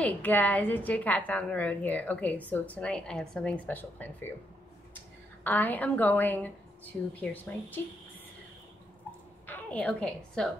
Hey guys, it's your cat down the road here. Okay, so tonight I have something special planned for you. I am going to pierce my cheeks. Hey, okay, so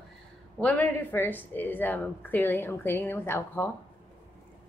what I'm gonna do first is um, clearly I'm cleaning them with alcohol,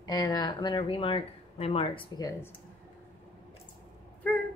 and uh, I'm gonna remark my marks because for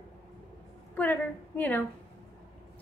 whatever, you know.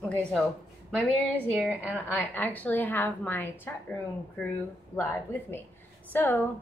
Okay, so my mirror is here, and I actually have my chat room crew live with me. So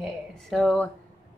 Okay, so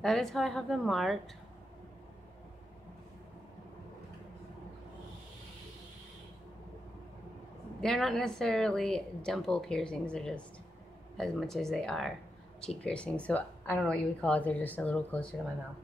that is how I have them marked. They're not necessarily dimple piercings, they're just as much as they are cheek piercings. So I don't know what you would call it, they're just a little closer to my mouth.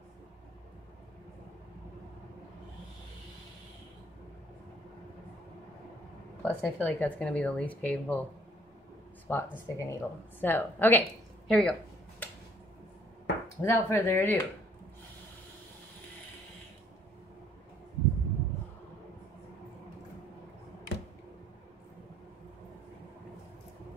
Plus, I feel like that's going to be the least painful spot to stick a needle. So, okay, here we go without further ado,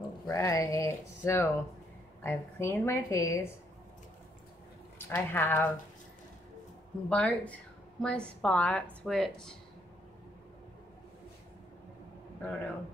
All right, so I've cleaned my face. I have marked my spots, which I don't know.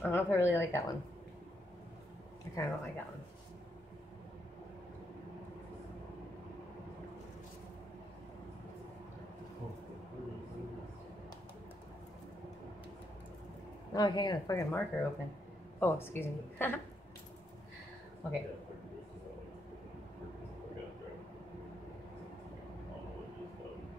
I don't know if I really like that one. I kind of don't like that one. Oh, I can't get the fucking marker open. Oh, excuse me. okay.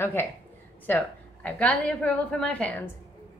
Okay, so I've got the approval from my fans,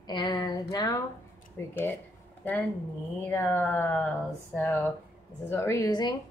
and now we get the needles. So this is what we're using.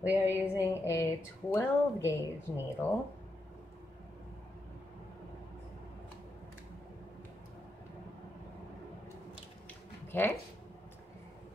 We are using a 12 gauge needle. Okay,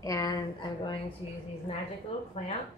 and I'm going to use these magic little clamps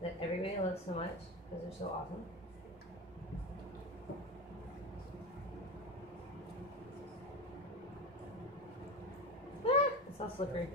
that everybody loves so much because they're so awesome. So slippery.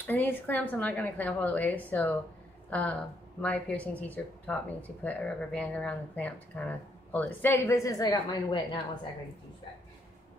and these clamps, I'm not going to clamp all the way, so uh, my piercing teacher taught me to put a rubber band around the clamp to kind of hold it steady, but since I got mine wet, now it wants to act.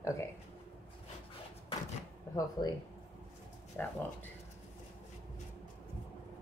Okay. But hopefully that won't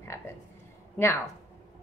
happen. Now,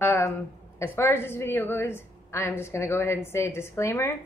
um, as far as this video goes, I'm just going to go ahead and say disclaimer.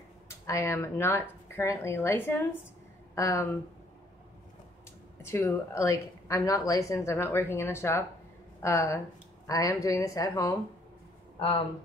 I am not currently licensed um, to, like, I'm not licensed. I'm not working in a shop. Uh, I am doing this at home. Um,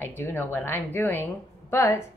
I do know what I'm doing, but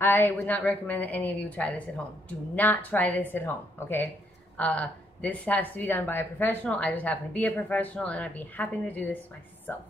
I would not recommend that any of you try this at home. Do not try this at home, okay? Uh, this has to be done by a professional. I just happen to be a professional, and I'd be happy to do this myself.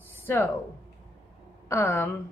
So, um,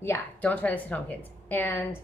yeah, don't try this at home, kids. And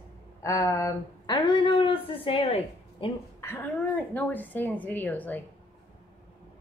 um, I don't really know what else to say. Like, in, I don't really know what to say in these videos. Like,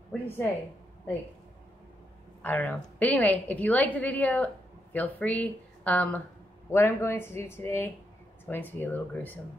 what do you say? Like, I don't know. But anyway, if you like the video, feel free. Um, what I'm going to do today is going to be a little gruesome.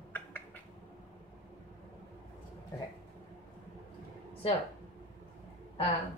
Okay. So, um,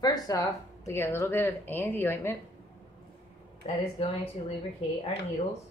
first off, we get a little bit of A&D ointment. That is going to lubricate our needles.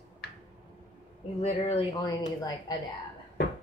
You literally only need like a dab.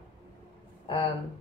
Um,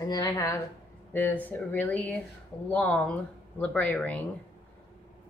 And then I have this really long labret ring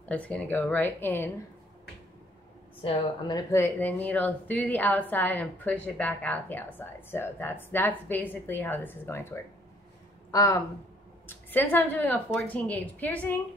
that's gonna go right in. So I'm gonna put the needle through the outside and push it back out the outside. So that's that's basically how this is going to work. Um, since I'm doing a 14 gauge piercing,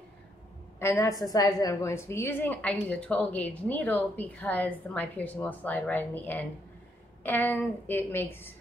and that's the size that I'm going to be using, I use a 12 gauge needle because my piercing will slide right in the end. And it makes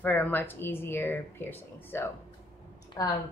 for a much easier piercing. So, um,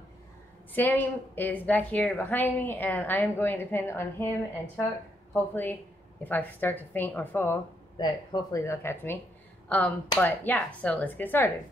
Sammy is back here behind me and I am going to depend on him and Chuck. Hopefully, if I start to faint or fall, that hopefully they'll catch me. Um, but yeah, so let's get started.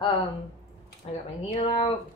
Um, I got my needle out,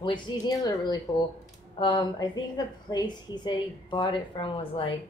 which these needles are really cool. Um, I think the place he said he bought it from was like,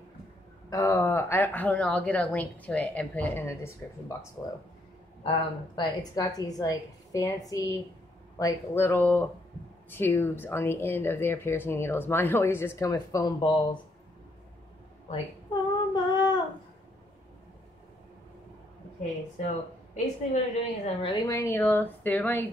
oh, I, I don't know. I'll get a link to it and put it in the description box below. Um, but it's got these like fancy, like little tubes on the end of their piercing needles. Mine always just come with foam balls. Like, foam balls. Okay, so basically what I'm doing is I'm rubbing my needle through my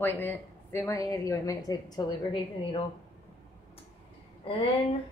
ointment, through my A&D ointment to, to lubricate the needle. And then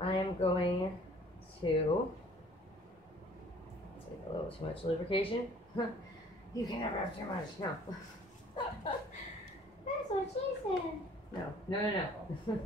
I am going to take a little too much lubrication. you can never have too much. No. That's what she said. No, no, no, no.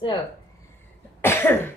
so,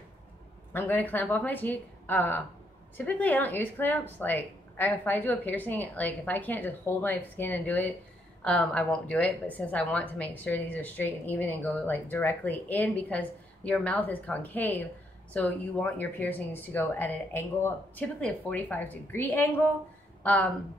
I'm going to clamp off my cheek. Uh, typically, I don't use clamps. Like, if I do a piercing, like, if I can't just hold my skin and do it, um, I won't do it. But since I want to make sure these are straight and even and go, like, directly in because your mouth is concave, so you want your piercings to go at an angle, typically a 45 degree angle. Um,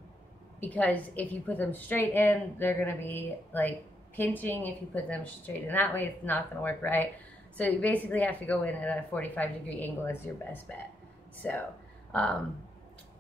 because if you put them straight in, they're gonna be like pinching. If you put them straight in that way, it's not gonna work right. So you basically have to go in at a 45 degree angle as your best bet. So, um,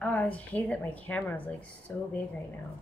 oh, I hate that my camera is like so big right now.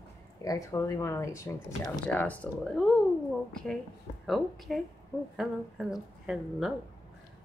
I totally want to like shrink this down just a little. Ooh, okay, okay. Oh, hello, hello, hello.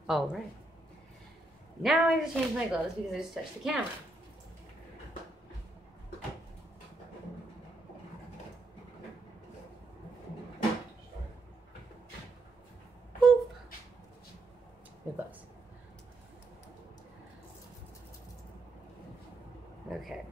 All right. Now I just changed my gloves because I just touched the camera. Boop. New gloves. Okay.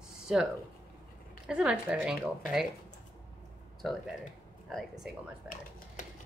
So, that's a much better angle, right? Totally better. I like this angle much better.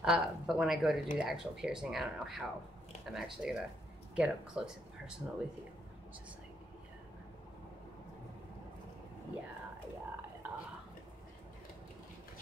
Uh, but when I go to do the actual piercing, I don't know how I'm actually gonna get up close and personal with you. Just like, yeah. Yeah, yeah, yeah.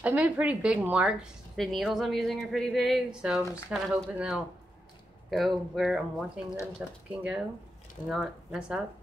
I've made pretty big marks. The needles I'm using are pretty big, so I'm just kind of hoping they'll go where I'm wanting them to fucking go and not mess up.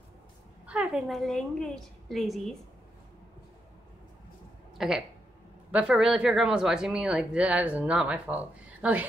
Pardon my language, ladies. Okay. But for real, if your grandma's watching me, like, that is not my fault. Okay.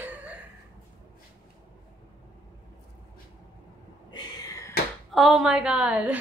oh my god.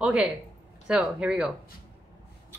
okay, so here we go.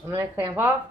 I'm gonna clamp off.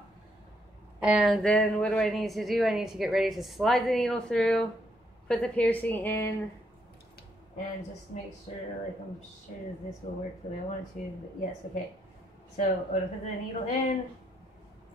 And then what do I need to do? I need to get ready to slide the needle through, put the piercing in, and just make sure, like, I'm sure this will work the way I want it to. But yes, okay. So gonna put the needle in,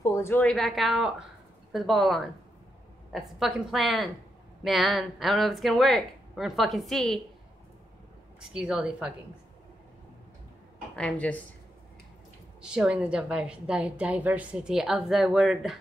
pull the jewelry back out, put the ball on. That's the fucking plan, man. I don't know if it's gonna work. We're gonna fucking see. Excuse all the fuckings. I'm just showing the, the diversity of the word.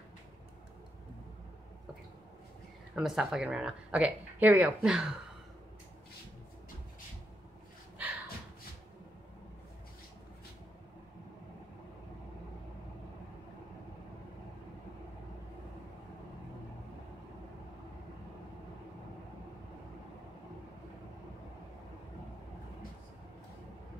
Okay. I'm gonna stop fucking around now. Okay, here we go.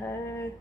Okay.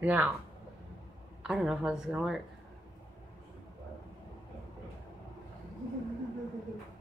Now, I don't know how this is gonna work.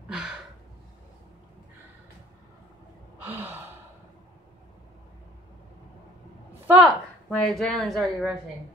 Fuck! My adrenaline's already rushing.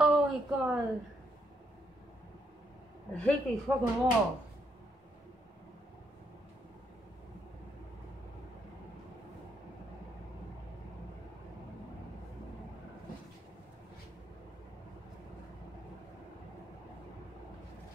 Oh my god. I hate these fucking walls.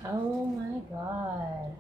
Oh my god.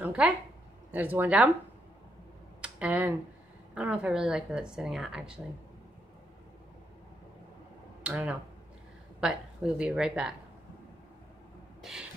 Okay, there's one down. And I don't know if I really like where that's sitting at, actually. I don't know. But we'll be right back.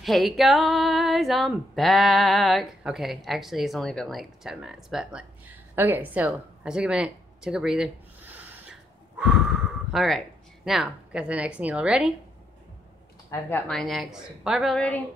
Hey guys, I'm back. Okay, actually it's only been like 10 minutes, but like, okay, so I took a minute, took a breather. All right, now got the next needle ready. I've got my next barbell ready.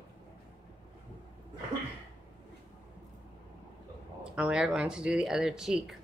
And we are going to do the other cheek.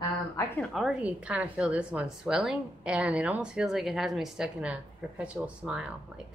Um, I can already kind of feel this one swelling, and it almost feels like it has me stuck in a perpetual smile, like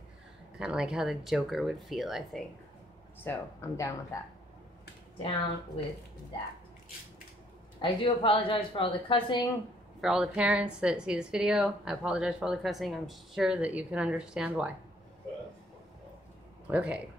kind of like how the Joker would feel, I think. So I'm down with that. Down with that. I do apologize for all the cussing, for all the parents that see this video. I apologize for all the cussing. I'm sure that you can understand why. Okay.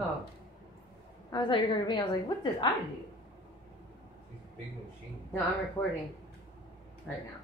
Oh. I thought you were going to me. I was like, what did I do? She's a big machine. No, I'm recording right now.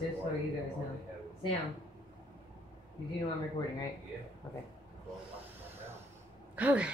Just so you guys know. Sam, you do know I'm recording, right? Yeah. Okay. Well, lock my mouth. Okay.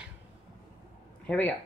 Here we go.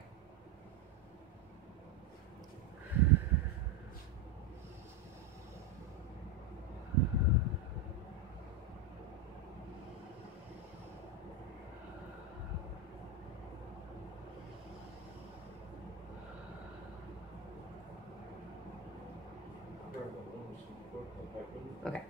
Okay.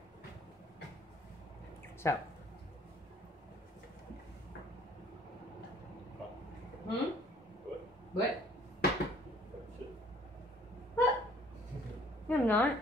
So. Hmm? What? What? I'm not.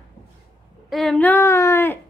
I'm not.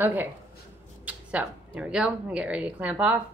Okay. So, here we go. I'm get ready to clamp off.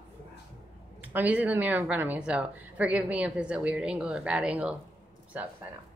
I'm using the mirror in front of me, so forgive me if it's a weird angle or bad angle. Sucks, I know.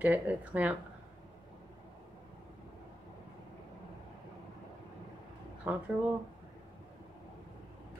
Get the uh, clamp comfortable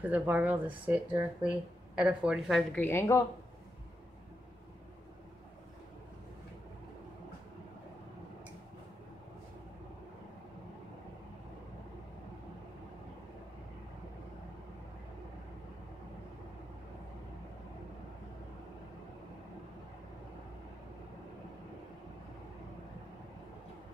for the barbell to sit directly at a 45 degree angle.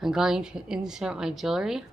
I'm going to insert my jewelry.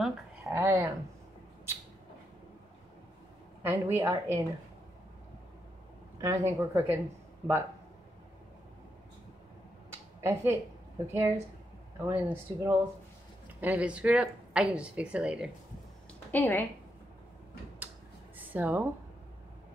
Okay. And we are in. And I think we're cooking, but F it. Who cares? I went in the stupid holes. And if it's screwed up, I can just fix it later. Anyway, so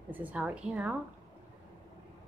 this is how it came out.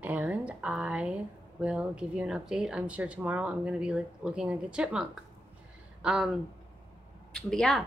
And I will give you an update. I'm sure tomorrow I'm going to be looking like a chipmunk. Um, but yeah,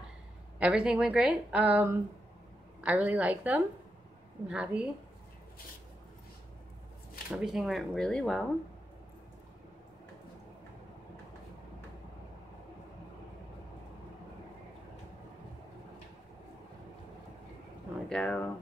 everything went great. Um, I really like them. I'm happy. Everything went really well. There we go.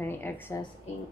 Any excess ink.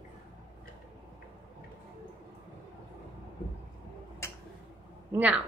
Now,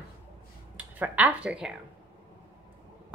for aftercare,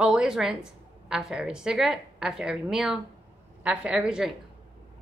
always rinse after every cigarette, after every meal, after every drink.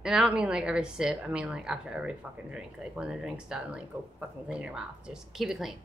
And I don't mean like every sip, I mean like after every fucking drink. Like when the drink's done, like go fucking clean your mouth. Just keep it clean.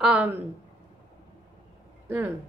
Um, mm,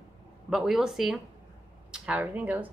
but we will see how everything goes.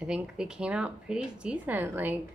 I think they came out pretty decent. Like,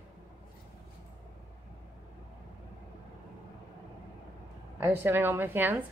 I was showing all my fans.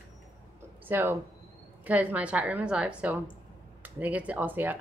So, because my chat room is live, so they get to all see it.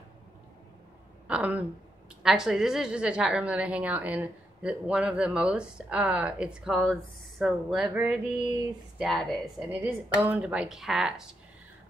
Um, actually, this is just a chat room that I hang out in. One of the most. Uh, it's called Celebrity Status, and it is owned by Cash.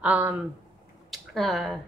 Um, uh,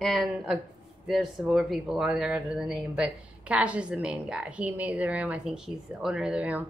and a there's some more people on there under the name, but Cash is the main guy. He made the room. I think he's the owner of the room,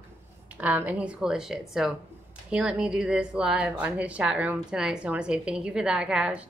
um, and he's cool as shit. So he let me do this live on his chat room tonight. So I want to say thank you for that, Cash.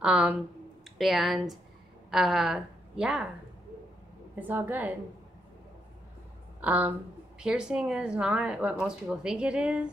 Um, and uh, yeah, it's all good. Um, piercing is not what most people think it is,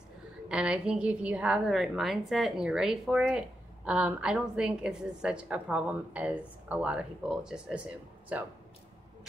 and I think if you have the right mindset and you're ready for it, um, I don't think this is such a problem as a lot of people just assume. So,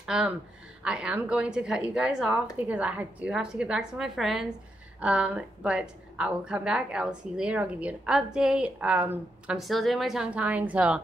um, I am going to cut you guys off because I do have to get back to my friends. Um, but I will come back. I will see you later. I'll give you an update. Um, I'm still doing my tongue tying, so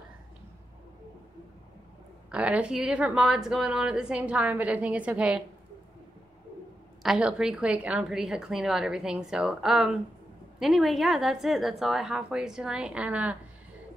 I got a few different mods going on at the same time, but I think it's okay. I heal pretty quick and I'm pretty clean about everything. So, um, anyway, yeah, that's it. That's all I have for you tonight. And uh,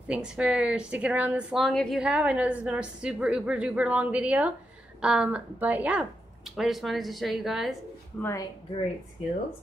thanks for sticking around this long if you have. I know this has been a super, uber, duper long video. Um, but yeah, I just wanted to show you guys my great skills.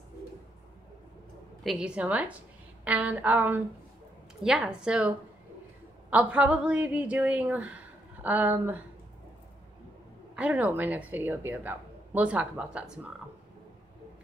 Thank you so much. And um, yeah, so I'll probably be doing, um, I don't know what my next video will be about. We'll talk about that tomorrow.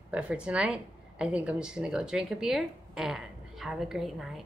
But for tonight, I think I'm just to go drink a beer and have a great night.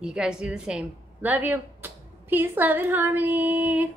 You guys do the same. Love you. Peace, love, and harmony.